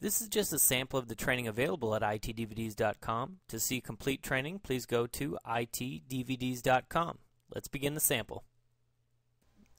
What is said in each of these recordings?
This is just a sample of the training available at itdvds.com. To see complete training, please go to itdvds.com. Let's begin the sample.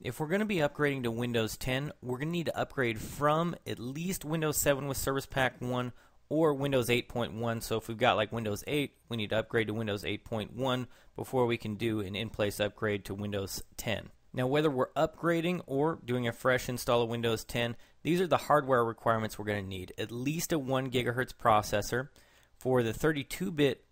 If we're going to be upgrading to Windows 10, we're going to need to upgrade from at least Windows 7 with Service Pack 1 or Windows 8.1. So if we've got like Windows 8, we need to upgrade to Windows 8.1 before we can do an in-place upgrade to Windows 10. Now, whether we're upgrading or doing a fresh install of Windows 10, these are the hardware requirements we're going to need. At least a 1 gigahertz processor. For the 32-bit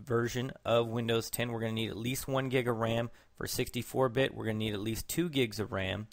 version of Windows 10, we're going to need at least 1 gig of RAM. For 64-bit, we're going to need at least 2 gigs of RAM.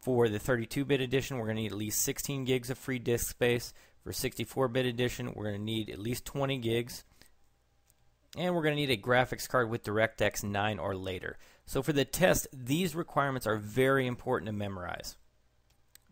For the 32-bit edition, we're going to need at least 16 gigs of free disk space. For 64-bit edition, we're going to need at least 20 gigs. And we're going to need a graphics card with DirectX 9 or later. So for the test, these requirements are very important to memorize.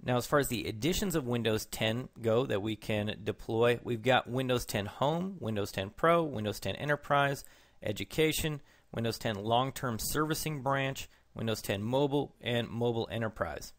Now, as far as the editions of Windows 10 go that we can deploy, we've got Windows 10 Home, Windows 10 Pro, Windows 10 Enterprise, Education, Windows 10 Long Term Servicing Branch, Windows 10 Mobile, and Mobile Enterprise.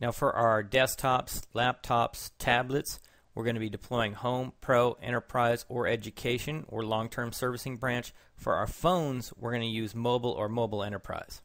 Now, for our desktops, laptops, tablets, we're going to be deploying Home, Pro, Enterprise, or Education, or Long Term Servicing Branch. For our phones, we're going to use Mobile or Mobile Enterprise.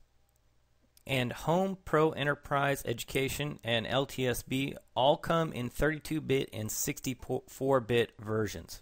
And Home, Pro, Enterprise, Education, and LTSB all come in 32 bit and 64 bit versions.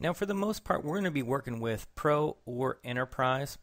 Now, for the most part, we're going to be working with Pro or Enterprise.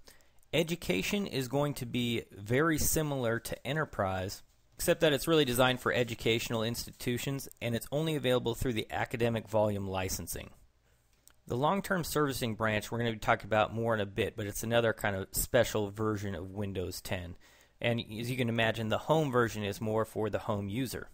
Education is going to be very similar to Enterprise except that it's really designed for educational institutions and it's only available through the academic volume licensing. The long term servicing branch we're going to be talking about more in a bit, but it's another kind of special version of Windows 10. And as you can imagine, the home version is more for the home user.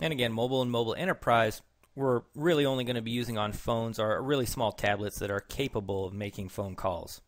And again, mobile and mobile enterprise, we're really only going to be using on phones or really small tablets that are capable of making phone calls.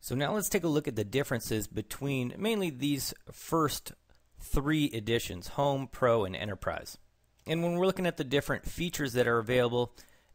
So now let's take a look at the differences between mainly these first three editions Home, Pro, and Enterprise. And when we're looking at the different features that are available,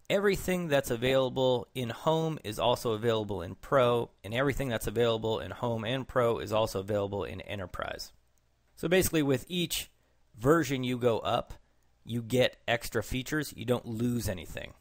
everything that's available in Home is also available in Pro, and everything that's available in Home and Pro is also available in Enterprise. So basically, with each version you go up, you get extra features, you don't lose anything.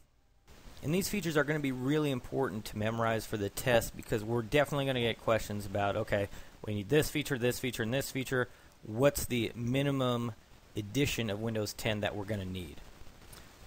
And these features are going to be really important to memorize for the test because we're definitely going to get questions about okay, we need this feature, this feature, and this feature what's the minimum edition of Windows 10 that we're going to need.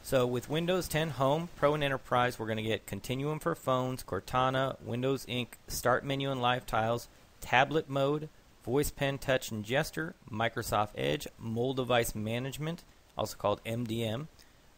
So with Windows 10 Home, Pro, and Enterprise, we're going to get Continuum for phones, Cortana, Windows Ink, Start Menu and Live Tiles, Tablet Mode, Voice Pen Touch and Gesture, Microsoft Edge, Mobile Device Management, also called MDM,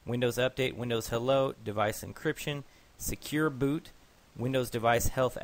Windows Update, Windows Hello, Device Encryption, Secure Boot, Windows Device Health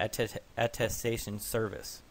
Attestation Service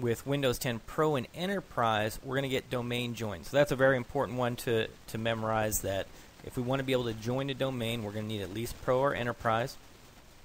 with Windows 10 Pro and Enterprise, we're going to get domain join. So that's a very important one to, to memorize that if we want to be able to join a domain, we're going to need at least Pro or Enterprise.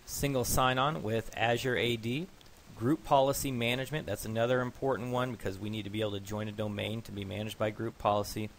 Single sign-on with Azure AD. Group policy management, that's another important one because we need to be able to join a domain to be managed by group policy.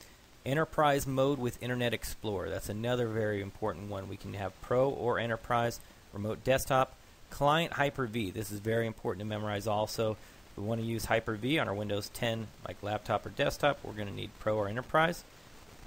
Enterprise mode with Internet Explorer, that's another very important one. We can have Pro or Enterprise. Remote desktop. Client Hyper-V, this is very important to memorize also we want to use Hyper-V on our Windows 10 like laptop or desktop, we're going to need Pro or Enterprise.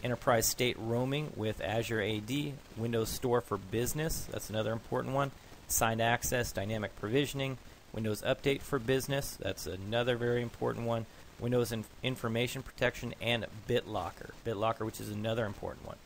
Enterprise State Roaming with Azure AD, Windows Store for Business, that's another important one. Assigned Access, Dynamic Provisioning, Windows Update for Business, that's another very important one. Windows Inf- Information Protection, and BitLocker. BitLocker, which is another important one.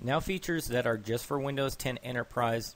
Now, features that are just for Windows 10 Enterprise,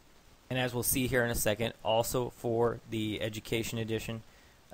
and as we'll see here in a second, also for the Education Edition.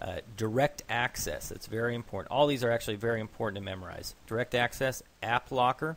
Uh, direct access, that's very important. All these are actually very important to memorize. Direct access, app locker,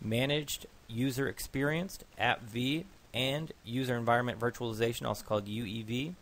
managed user experienced, app V, and user environment virtualization, also called UEV,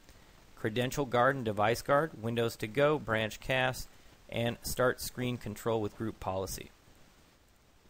credential guard and device guard, Windows to go, BranchCache, and start screen control with group policy.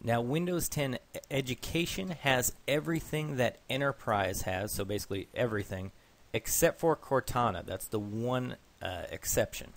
Now, Windows 10 Education has everything that Enterprise has, so basically everything, except for Cortana. That's the one Uh, exception.